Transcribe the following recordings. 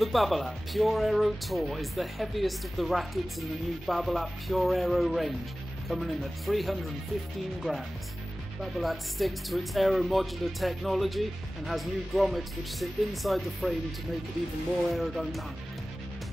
The Babolat Pure Aero Tour is the heaviest of the rackets in the new Babolat Pure Aero range, coming in at 315 grams. Babolat sticks to its aero modular technology and has new grommets which sit inside the frame to make it even more aerodynamic.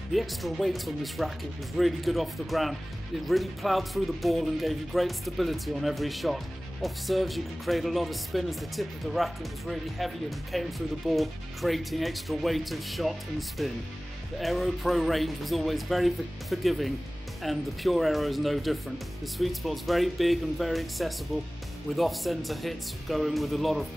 The extra weight on this racket was really good off the ground. It really ploughed through the ball and gave you great stability on every shot. Off serves you could create a lot of spin as the tip of the racket was really heavy and came through the ball, creating extra weight of shot and spin. The Aero Pro range was always very forgiving and the Pure Aero is no different. The sweet spot's very big and very accessible with off-centre hits going with a lot of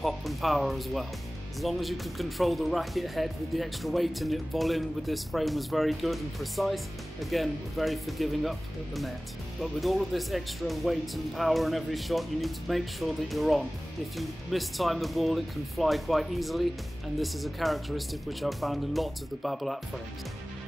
pop and power as well. As long as you could control the racket head with the extra weight in it, volume with this frame was very good and precise. Again, very forgiving up at the net. But with all of this extra weight and power in every shot, you need to make sure that you're on. If you mistime the ball, it can fly quite easily, and this is a characteristic which I've found in lots of the Babolat frames.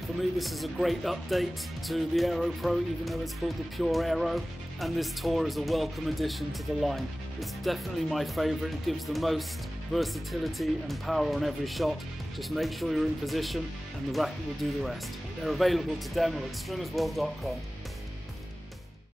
For me, this is a great update to the Aero Pro, even though it's called the Pure Aero, and this tour is a welcome addition to the line. It's definitely my favourite, it gives the most versatility and power on every shot. Just make sure you're in position and the racket will do the rest. They're available to demo at stringersworld.com.